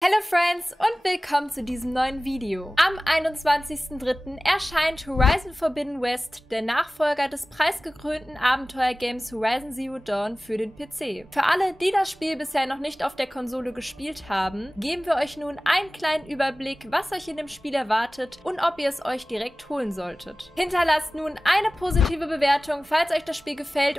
Hello Friends und willkommen zu diesem neuen Video. Am 21.03. erscheint Horizon Forbidden West, der Nachfolger des preisgekrönten Abenteuergames Horizon Zero Dawn für den PC. Für alle, die das Spiel bisher noch nicht auf der Konsole gespielt haben, geben wir euch nun einen kleinen Überblick, was euch in dem Spiel erwartet und ob ihr es euch direkt holen solltet. Hinterlasst nun eine positive Bewertung, falls euch das Spiel gefällt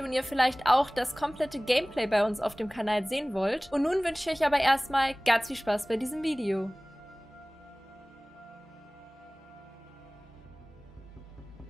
und ihr vielleicht auch das komplette Gameplay bei uns auf dem Kanal sehen wollt. Und nun wünsche ich euch aber erstmal ganz viel Spaß bei diesem Video.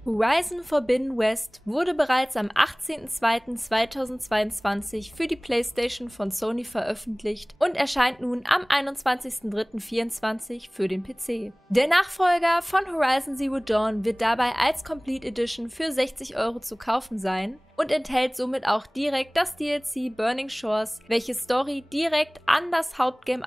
Horizon Forbidden West wurde bereits am 18.02.2022 für die PlayStation von Sony veröffentlicht und erscheint nun am 21.03.2024 für den PC. Der Nachfolger von Horizon Zero Dawn wird dabei als Complete Edition für 60 Euro zu kaufen sein und enthält somit auch direkt das DLC Burning Shores, welches Story direkt an das Hauptgame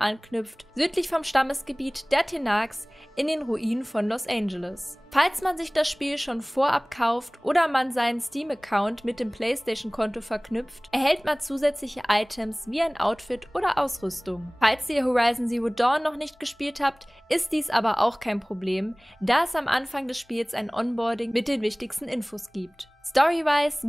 anknüpft, südlich vom Stammesgebiet der Tenarks in den Ruinen von Los Angeles. Falls man sich das Spiel schon vorab kauft oder man seinen Steam-Account mit dem PlayStation-Konto verknüpft, erhält man zusätzliche Items wie ein Outfit oder Ausrüstung. Falls ihr Horizon Zero Dawn noch nicht gespielt habt, ist dies aber auch kein Problem, da es am Anfang des Spiels ein Onboarding mit den wichtigsten Infos gibt. Storywise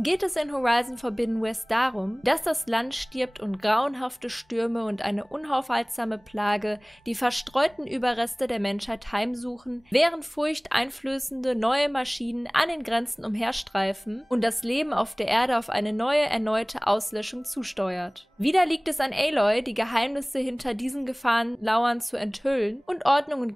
geht es in Horizon Forbidden West darum, dass das Land stirbt und grauenhafte Stürme und eine unaufhaltsame Plage die verstreuten Überreste der Menschheit heimsuchen, während furchteinflößende neue Maschinen an den Grenzen umherstreifen und das Leben auf der Erde auf eine neue erneute Auslöschung zusteuert. Wieder liegt es an Aloy, die Geheimnisse hinter diesen Gefahren lauern zu enthüllen und Ordnung und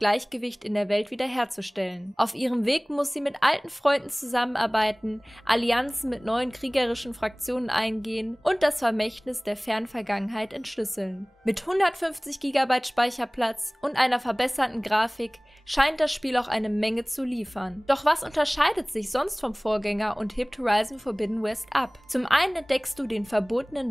Gleichgewicht in der Welt wiederherzustellen. Auf ihrem Weg muss sie mit alten Freunden zusammenarbeiten, Allianzen mit neuen kriegerischen Fraktionen eingehen und das Vermächtnis der Fernvergangenheit entschlüsseln. Mit 150 GB Speicherplatz und einer verbesserten Grafik scheint das Spiel auch eine Menge zu liefern. Doch was unterscheidet sich sonst vom Vorgänger und hebt Horizon Forbidden West ab? Zum einen entdeckst du den verbotenen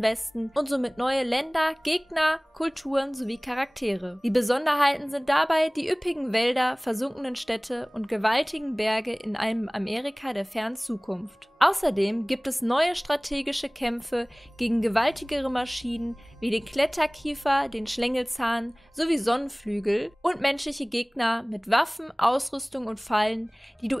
Westen und somit neue Länder, Gegner, Kulturen sowie Charaktere. Die Besonderheiten sind dabei die üppigen Wälder, versunkenen Städte und gewaltigen Berge in einem Amerika der fernen Zukunft. Außerdem gibt es neue strategische Kämpfe gegen gewaltigere Maschinen wie den Kletterkiefer, den Schlängelzahn sowie Sonnenflügel und menschliche Gegner mit Waffen, Ausrüstung und Fallen, die du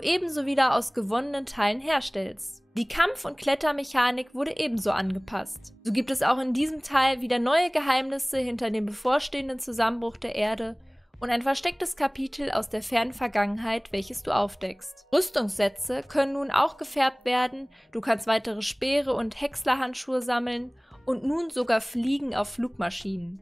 ebenso wieder aus gewonnenen Teilen herstellst. Die Kampf- und Klettermechanik wurde ebenso angepasst. So gibt es auch in diesem Teil wieder neue Geheimnisse hinter dem bevorstehenden Zusammenbruch der Erde und ein verstecktes Kapitel aus der fernen Vergangenheit, welches du aufdeckst. Rüstungssätze können nun auch gefärbt werden, du kannst weitere Speere und Häckslerhandschuhe sammeln und nun sogar Fliegen auf Flugmaschinen.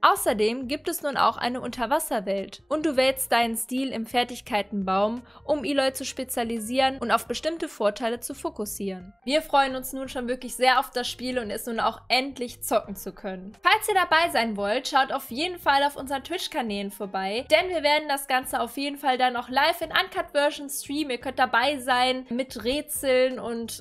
Außerdem gibt es nun auch eine Unterwasserwelt und du wählst deinen Stil im Fertigkeitenbaum, um Eloy zu spezialisieren und auf bestimmte Vorteile zu fokussieren. Wir freuen uns nun schon wirklich sehr auf das Spiel und es nun auch endlich zocken zu können. Falls ihr dabei sein wollt, schaut auf jeden Fall auf unseren Twitch-Kanälen vorbei, denn wir werden das Ganze auf jeden Fall dann auch live in Uncut-Version streamen. Ihr könnt dabei sein, mit Rätseln und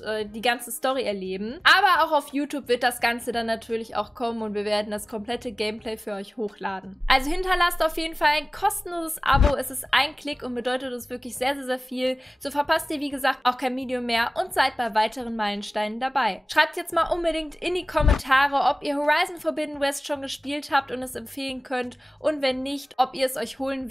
äh, die ganze Story erleben. Aber auch auf YouTube wird das Ganze dann natürlich natürlich auch kommen und wir werden das komplette Gameplay für euch hochladen. Also hinterlasst auf jeden Fall ein kostenloses Abo. Es ist ein Klick und bedeutet uns wirklich sehr, sehr, sehr viel. So verpasst ihr, wie gesagt, auch kein Video mehr und seid bei weiteren Meilensteinen dabei. Schreibt jetzt mal unbedingt in die Kommentare, ob ihr Horizon Forbidden West schon gespielt habt und es empfehlen könnt und wenn nicht, ob ihr es euch holen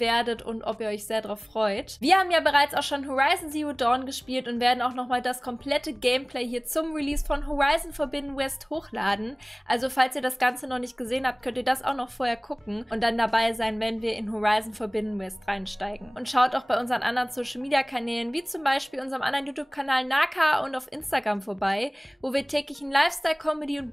werdet und ob ihr euch sehr darauf freut. Wir haben ja bereits auch schon Horizon Zero Dawn gespielt und werden auch nochmal das komplette Gameplay hier zum Release von Horizon Forbidden West hochladen. Also falls ihr das Ganze noch nicht gesehen habt, könnt ihr das auch noch vorher gucken und dann dabei sein, wenn wir in Horizon Forbidden West reinsteigen. Und schaut auch bei unseren anderen Social Media Kanälen, wie zum Beispiel unserem anderen YouTube-Kanal Naka und auf Instagram vorbei, wo wir täglichen Lifestyle, Comedy und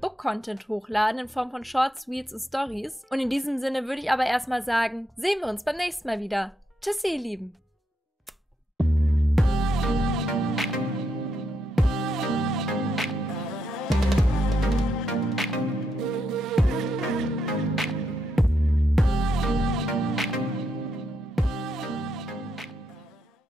Book-Content hochladen in Form von Shorts, Reels und Stories. Und in diesem Sinne würde ich aber erstmal sagen, sehen wir uns beim nächsten Mal wieder. Tschüssi, ihr Lieben!